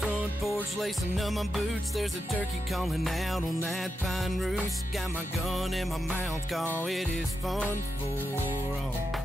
front porch, lacing up my boots. There's a turkey calling out on that pine roost. Got my gun in my mouth, call it is fun for all.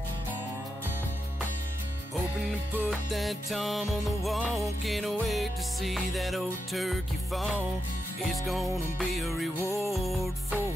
Hoping to put that Tom on the wall. Can't wait to see that old turkey fall. It's gonna be a reward for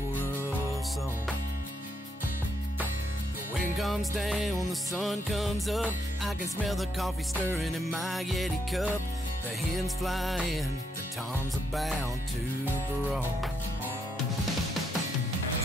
us all. The wind comes down, the sun comes up. I can smell the coffee stirring in my Yeti cup. Hens fly in, the Tom's about to brawl.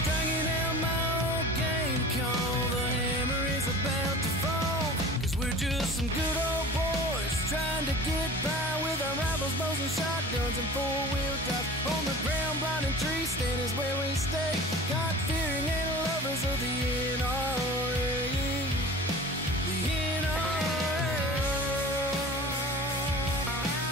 Stringing out my old game call, the hammer is about to fall. Cause we're just some good old boys trying to get by with our rifles, bows, and shotguns and four wheel drives. On the ground, blind and tree stand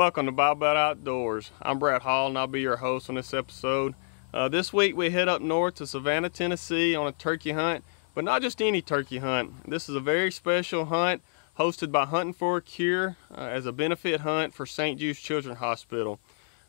Welcome to Bible Belt Outdoors. I'm Brad Hall and I'll be your host on this episode. Uh, this week we head up north to Savannah, Tennessee on a turkey hunt, but not just any turkey hunt. This is a very special hunt hosted by Hunting for a Cure uh, as a benefit hunt for St. Jude's Children's Hospital.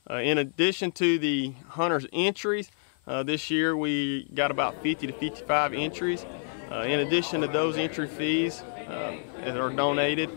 Uh, in addition to the hunter's entries, uh, this year we got about 50 to 55 entries. Uh, in addition to those entry fees uh, that are donated,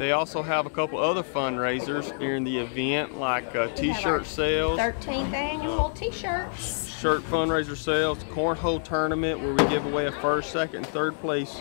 they also have a couple other fundraisers during the event, like uh, t-shirt sales, 13th annual t-shirts. shirt fundraiser sales, cornhole tournament where we give away a first, second, and third place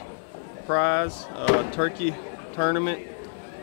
prize, uh, turkey tournament,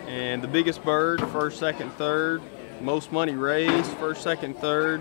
and the biggest bird, first, second, third, most money raised, first, second, third.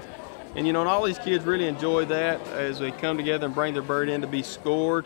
And you know, and all these kids really enjoy that as they come together and bring their bird in to be scored.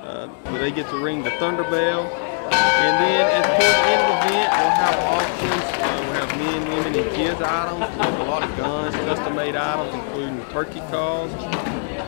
Uh, they get to ring the thunder bell. And then at the end of the event, we'll have auctions. Uh, we'll have men, women, and kids items. We have a lot of guns, custom-made items, including turkey calls.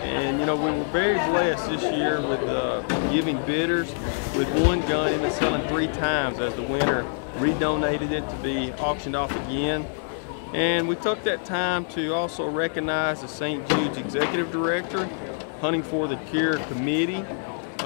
And you know, we were very blessed this year with uh, giving bidders with one gun and selling three times as the winner redonated it to be auctioned off again. And we took that time to also recognize the St. Jude's Executive Director, Hunting for the Cure Committee,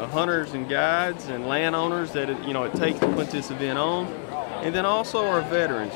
hunters and guides and landowners that it, you know it takes to put this event on, and then also our veterans.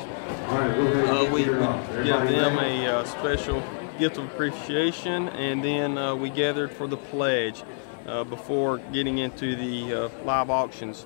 Uh, we, we give them a uh, special gift of appreciation, and then uh, we gathered for the pledge uh, before getting into the live auctions.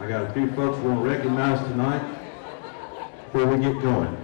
I got a few folks we want to recognize tonight before we get going.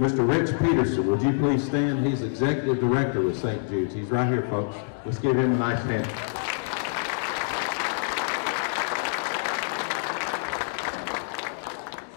Mr. Rich Peterson, would you please stand? He's Executive Director with St. Jude's. He's right here, folks. Let's give him a nice hand.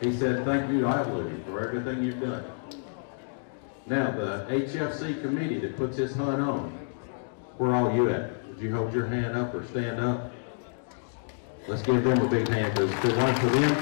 He said, thank you, I Louie, for everything you've done. Now, the HFC committee that puts this hunt on, where all you at? Would you hold your hand up or stand up? Let's give them a big hand, because it's one for them.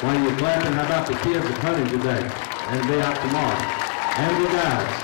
While you're clapping, how about the kids that hunting today and be out tomorrow? And the guys.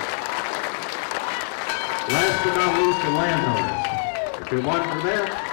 Last but not least, the landowners. If you're one for them,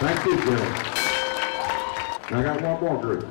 thank you. Now I got one more group.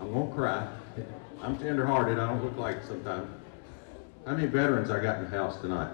I'm gonna cry. I'm tender-hearted. I don't look like it sometimes. How many veterans I got in the house tonight?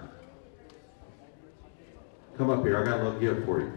Come up here. I got a little gift for you.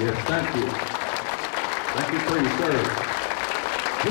Yes, thank you. Thank you for your service. For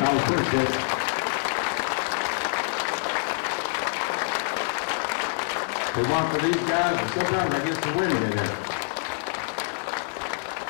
one for these guys, and sometimes I get some women in there.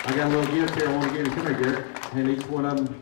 I got a little gift here I want to give you. Come here, Garrett. Hand each one of them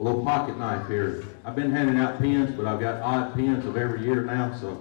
a little pocket knife here. I've been handing out pins, but I've got odd pins of every year now, so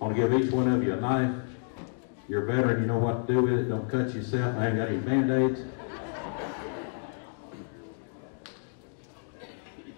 I want to give each one of you a knife. You're a veteran, you know what to do with it. Don't cut yourself. I ain't got any Band-Aids.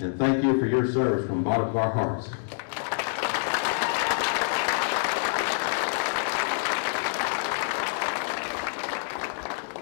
And thank you for your service from the bottom of our hearts.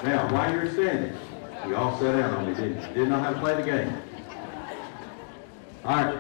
Now, while you're standing, you all sat down on me, didn't you? Didn't know how to play the game. All right.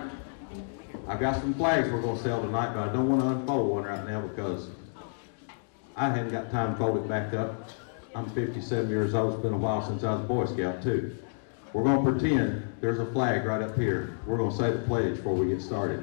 I've got some flags we're gonna sell tonight, but I don't wanna unfold one right now because I haven't got time to fold it back up. I'm fifty-seven years old, it's been a while since I was a Boy Scout too. We're gonna pretend there's a flag right up here. We're gonna say the pledge before we get started.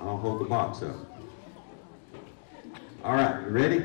I'll hold the box up. All right, you ready?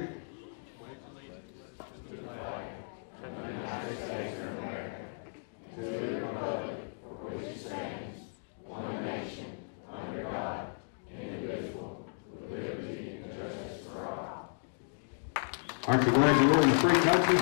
Aren't you glad you live in a free country?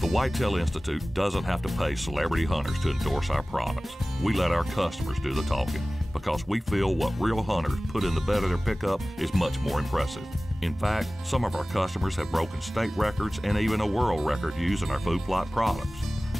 The Whitetail Institute doesn't have to pay celebrity hunters to endorse our products. We let our customers do the talking because we feel what real hunters put in the bed of their pickup is much more impressive. In fact, some of our customers have broken state records and even a world record using our food plot products.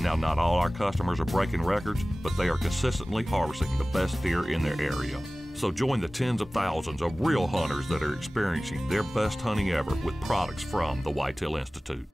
Now, not all our customers are breaking records, but they are consistently harvesting the best deer in their area. So join the tens of thousands of real hunters that are experiencing their best hunting ever with products from the Whitetail Institute.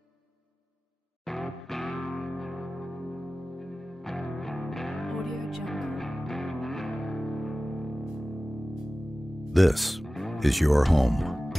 This is your home.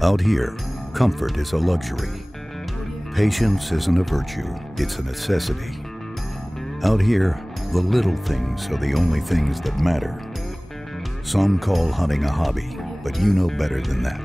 Out here, comfort is a luxury. Patience isn't a virtue, it's a necessity. Out here, the little things are the only things that matter. Some call hunting a hobby, but you know better than that.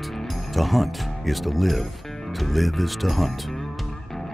To hunt is to live, to live is to hunt.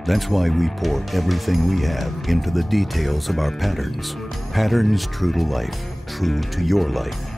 That's why we pour everything we have into the details of our patterns. Patterns true to life, true to your life.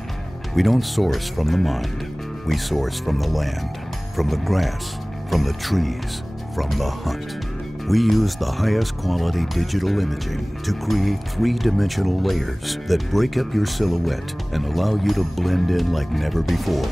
We don't source from the mind. We source from the land, from the grass, from the trees, from the hunt. We use the highest quality digital imaging to create three-dimensional layers that break up your silhouette and allow you to blend in like never before.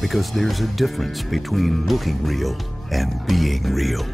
Because there's a difference between looking real and being real.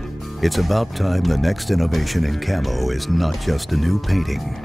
It's about time the next innovation in camo is not just a new painting.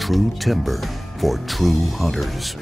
True timber for true hunters.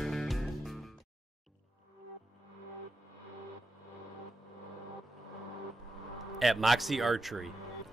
At Moxie Archery,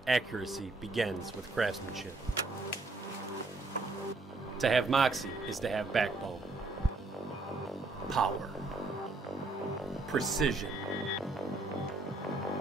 accuracy begins with craftsmanship. To have Moxie is to have backbone, power, precision,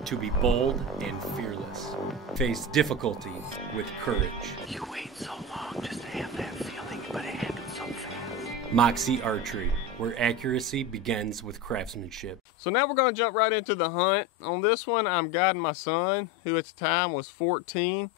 to be bold and fearless, face difficulty with courage. You wait so long just to have that feeling, but it happens so fast. Moxie Archery, where accuracy begins with craftsmanship. So now we're going to jump right into the hunt. On this one, I'm guiding my son, who at the time was 14,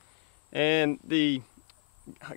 and the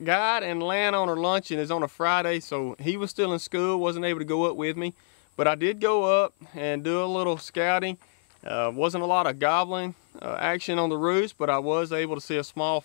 guide and landowner luncheon is on a Friday, so he was still in school, wasn't able to go up with me. But I did go up and do a little scouting. Uh, wasn't a lot of gobbling uh, action on the roost, but I was able to see a small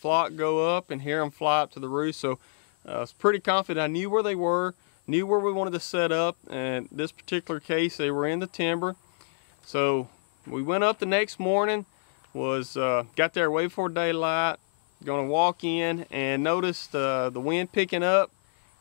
flock go up and hear them fly up to the roost. So uh, I was pretty confident. I knew where they were, knew where we wanted to set up. And this particular case, they were in the timber. So we went up the next morning, was uh, got there way before daylight, going to walk in and noticed uh, the wind picking up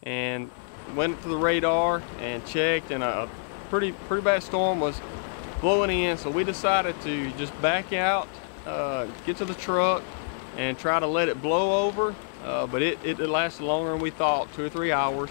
and went to the radar and checked and a pretty pretty bad storm was blowing in so we decided to just back out uh, get to the truck and try to let it blow over uh, but it, it lasted longer than we thought two or three hours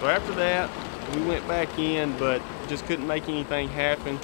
so after that we went back in but just couldn't make anything happen.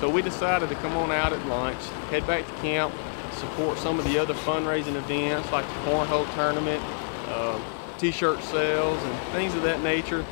So we decided to come on out at lunch head back to camp support some of the other fundraising events like the cornhole tournament uh, t-shirt sales and things of that nature.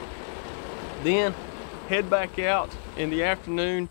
Then head back out in the afternoon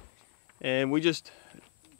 and we just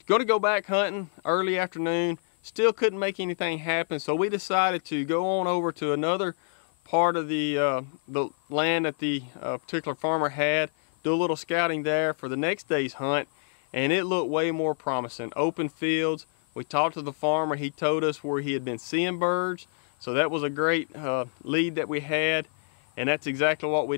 going to go back hunting early afternoon. Still couldn't make anything happen so we decided to go on over to another part of the uh, the land that the uh, particular farmer had do a little scouting there for the next day's hunt and it looked way more promising. Open fields. We talked to the farmer. He told us where he had been seeing birds. So that was a great uh, lead that we had and that's exactly what we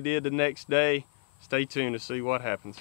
did the next day. Stay tuned to see what happens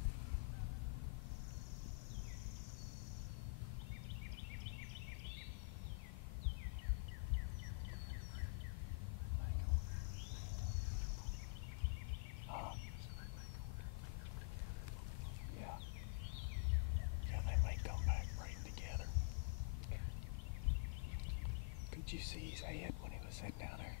Did you see his head when he was sitting down there?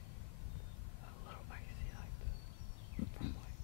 A little, see like the, from like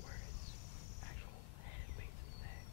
where his actual head meets his neck.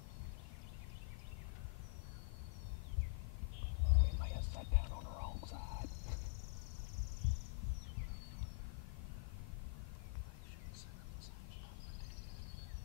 May have sat down on the wrong side.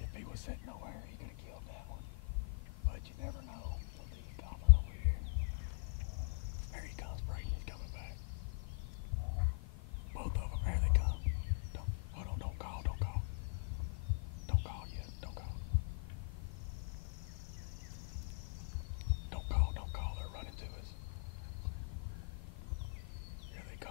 If he was sitting nowhere, he could have killed that one. But you never know.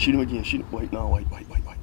Shoot him again. Shoot him. Wait, no, wait, wait, wait, wait.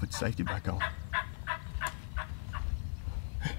Put safety back on.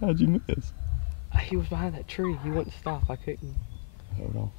How'd you miss? He was behind that tree. He wouldn't stop. I couldn't. Hold on.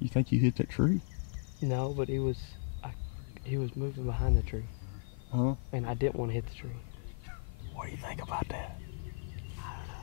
You think you hit that tree? No, but he was, I, he was moving behind the tree, Huh? and I didn't want to hit the tree. What do you think about that? I don't know.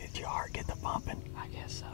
Did your heart get the pumping? I guess so.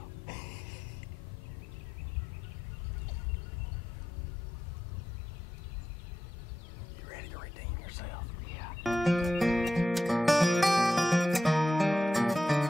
You ready to redeem yourself? Yeah.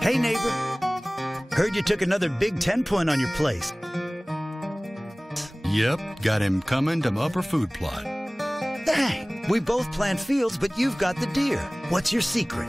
Hey, neighbor. Heard you took another Big Ten point on your place. Yep, got him coming to Upper Food Plot. Dang, we both plant fields, but you've got the deer. What's your secret?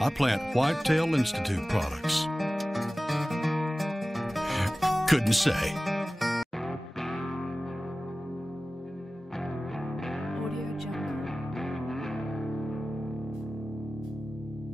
I plant Whitetail Institute products. Couldn't say.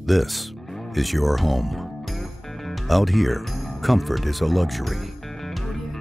This is your home. Out here, comfort is a luxury.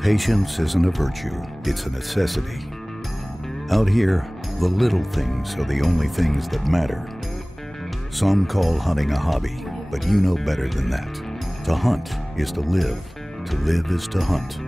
Patience isn't a virtue, it's a necessity. Out here, the little things are the only things that matter. Some call hunting a hobby, but you know better than that. To hunt is to live, to live is to hunt.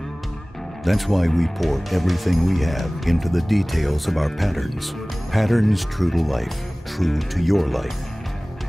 That's why we pour everything we have into the details of our patterns. Patterns true to life, true to your life.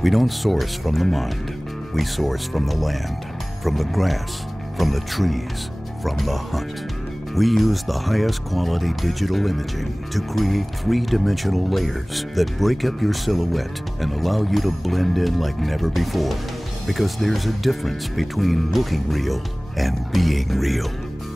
We don't source from the mind. We source from the land, from the grass, from the trees, from the hunt. We use the highest quality digital imaging to create three-dimensional layers that break up your silhouette and allow you to blend in like never before. Because there's a difference between looking real and being real.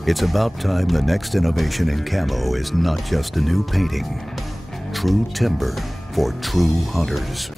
It's about time the next innovation in camo is not just a new painting. True timber for true hunters.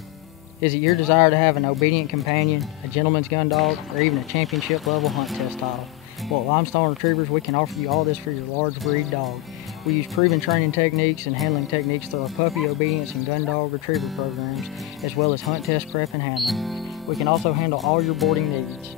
Is it your desire to have an obedient companion, a gentleman's gun dog, or even a championship level hunt test title? Well, at Limestone Retrievers, we can offer you all this for your large breed dog. We use proven training techniques and handling techniques through our puppy obedience and gun dog retriever programs, as well as hunt test prep and handling. We can also handle all your boarding needs.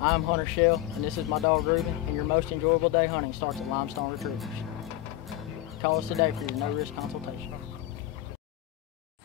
I'm Hunter Shell, and this is my dog Reuben, and your most enjoyable day hunting starts at Limestone Retrievers. Call us today for your no-risk consultation.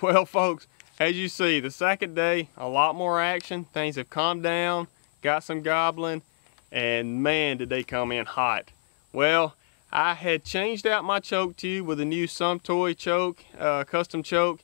Well, folks, as you see, the second day, a lot more action. Things have calmed down, got some goblin, and man, did they come in hot. Well, I had changed out my choke tube with a new Sumtoy choke, uh, custom choke,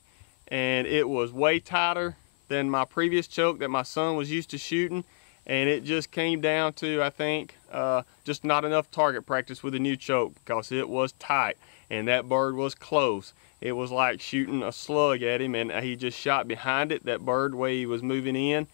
and it was way tighter than my previous choke that my son was used to shooting. And it just came down to, I think, uh, just not enough target practice with the new choke because it was tight and that bird was close. It was like shooting a slug at him and he just shot behind it, that bird, way he was moving in.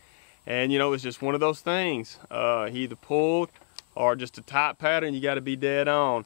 And you know, it's just one of those things. Uh, he either pulled or just a tight pattern, you gotta be dead on.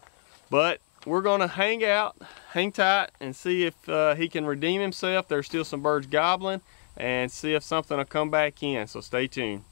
But we're gonna hang out, hang tight and see if uh, he can redeem himself. There's still some birds gobbling and see if something will come back in, so stay tuned.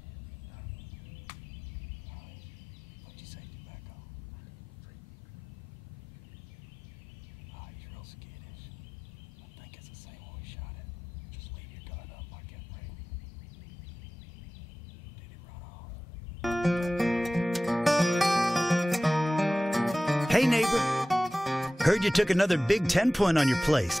Heard you took another Big Ten point on your place.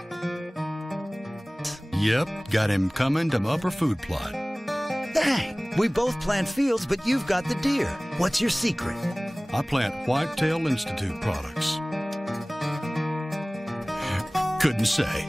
Yep, got him coming to Upper Food Plot. Dang, we both plant fields, but you've got the deer. What's your secret? I plant Whitetail Institute products. Couldn't say.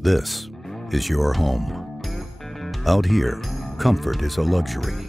This is your home. Out here, comfort is a luxury.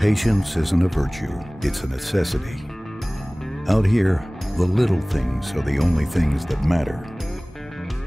Patience isn't a virtue, it's a necessity. Out here, the little things are the only things that matter.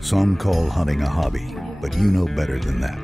Some call hunting a hobby, but you know better than that.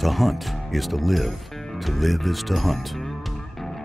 To hunt is to live, to live is to hunt.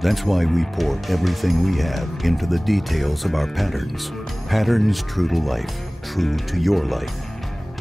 That's why we pour everything we have into the details of our patterns. Patterns true to life, true to your life.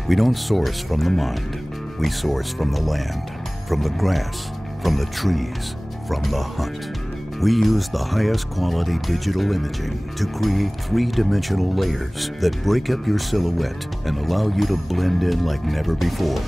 We don't source from the mind, we source from the land, from the grass, from the trees, from the hunt. We use the highest quality digital imaging to create three dimensional layers that break up your silhouette and allow you to blend in like never before.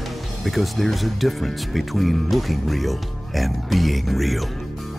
Because there's a difference between looking real and being real.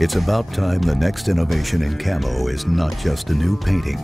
It's about time the next innovation in camo is not just a new painting.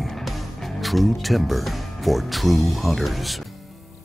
True timber for true hunters.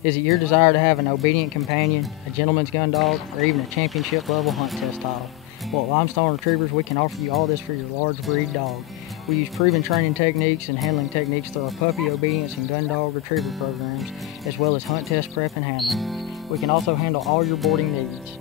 Is it your desire to have an obedient companion, a gentleman's gun dog, or even a championship level hunt test title? Well, at Limestone Retrievers, we can offer you all this for your large breed dog. We use proven training techniques and handling techniques through our puppy obedience and gun dog retriever programs, as well as hunt test prep and handling. We can also handle all your boarding needs.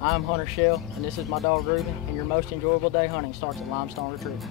I'm Hunter Shell, and this is my dog Reuben, and your most enjoyable day hunting starts at Limestone Retrievers.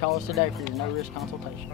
Call us today for your no-risk consultation.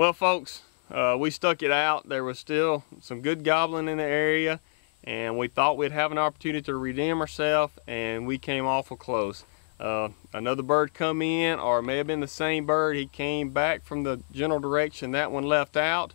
Well, folks, uh, we stuck it out. There was still some good gobbling in the area, and we thought we'd have an opportunity to redeem ourselves, and we came awful close. Uh, another bird come in, or it may have been the same bird. He came back from the general direction that one left out,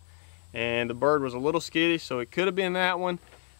and the bird was a little skittish, so it could have been that one,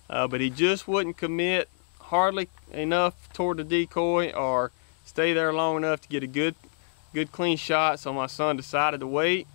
uh, but he just wouldn't commit hardly enough toward the decoy or stay there long enough to get a good, good clean shot. So my son decided to wait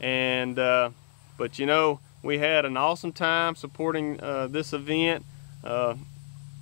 and uh, but you know we had an awesome time supporting uh, this event uh,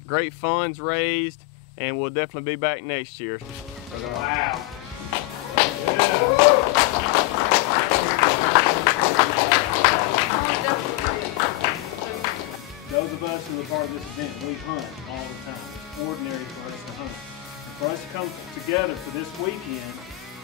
great funds raised and we'll definitely be back next year wow Those of us who are part of this event, we hunt all the time. It's ordinary for us to hunt. And for us to come together for this weekend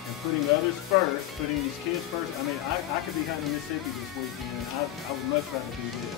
and putting others first, putting these kids first. I mean, I, I could be hunting Mississippi this weekend. I, I would much rather do this.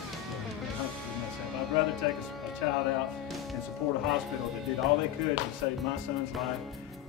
I'd rather take a, a child out and support a hospital that did all they could to save my son's life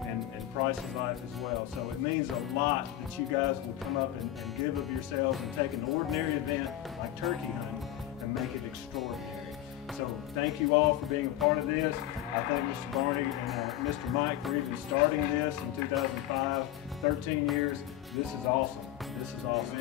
and, and Price's life as well. So it means a lot that you guys will come up and, and give of yourselves and take an ordinary event like turkey hunting and make it extraordinary. So thank you all for being a part of this. I thank Mr. Barney and uh, Mr. Mike for even starting this in 2005, 13 years. This is awesome. This is awesome.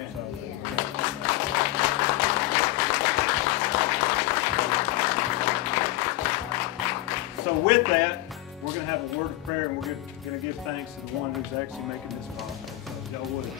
So, so with that, we're going to have a word of prayer and we're going to give thanks to the one who's actually making this possible. So y'all would.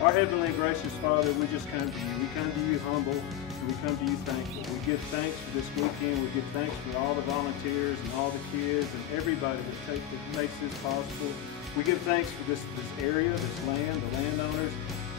Our Heavenly and Gracious Father, we just come to you. We come to you humble. We come to you thankful. We give thanks for this weekend. We give thanks for all the volunteers and all the kids and everybody that, take, that makes this possible. We give thanks for this, this area, this land, the landowners.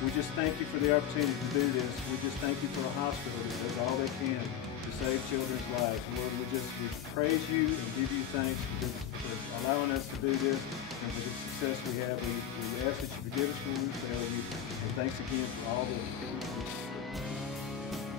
We just thank you for the opportunity to do this. We just thank you for a hospital that does all they can to save children's lives. Lord, we just we praise you and give you thanks for, this, for allowing us to do this and for the success we have. We, we ask that you forgive us when we fail you. And thanks again for all the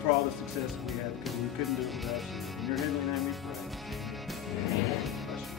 for all the success that we had because we couldn't do it without you. You're handling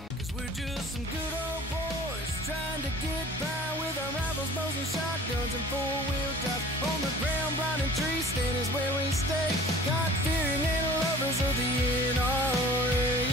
Because we're just some good old boys trying to get by with our rifles, bows, and shotguns and four wheel drives. On the ground, and tree stand is where we stay. God fearing and lovers of the NRA.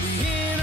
The NRA.